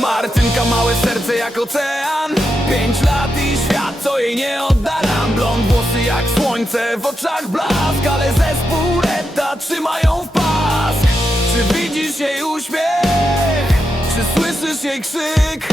Martynka małe serce jak ocean. Pięć lat i świat co jej nie oddaram Blond włosy jak słońce w oczach blask. Ale zespół Retta trzymają w pas. Czy widzisz jej uśmiech? Czy słyszysz jej krzyk?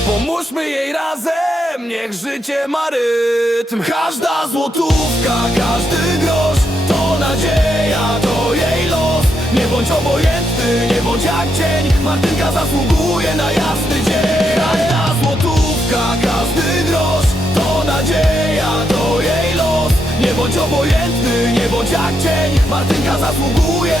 Pomóżmy jej razem, niech życie ma rytm. Każda złotówka, każdy grosz To nadzieja, to jej los. Nie bądź obojętny, nie bądź jak cień. Martynka zasługuje na jasny dzień Każda złotówka, każdy grosz. To nadzieja, to jej los. Nie bądź obojętny, nie bądź jak cień. Martynka zasługuje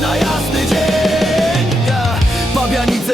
na jasny dzień. Yeah.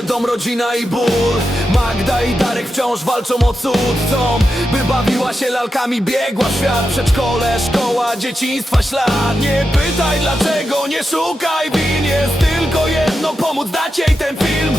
Dom, rodzina i ból. Magda i Darek wciąż walczą o cud Chcą, by bawiła się lalkami, biegła w świat. Przedszkole, szkoła, dzieciństwa ślad. Nie pytaj dlaczego, nie szukaj win. Jest tylko jedno, pomóc dać jej ten film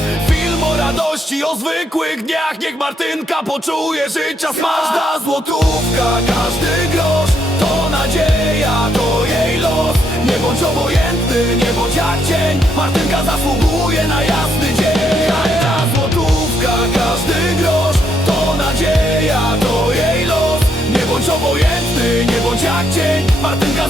o radości, o zwykłych dniach. Niech Martynka poczuje życia. Smażda złotówka, każdy grosz. To nadzieja, to jej los. Nie bądź obojętny, nie bądź jak cień. Martynka zasługuje na jasny dzień. Każda złotówka, każdy grosz. To nadzieja, to jej los. Nie bądź obojętny, nie bądź jak cień. Martynka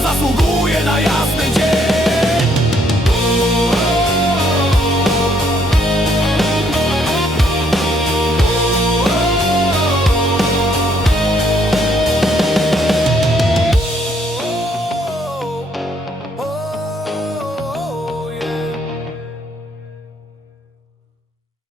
zasługuje na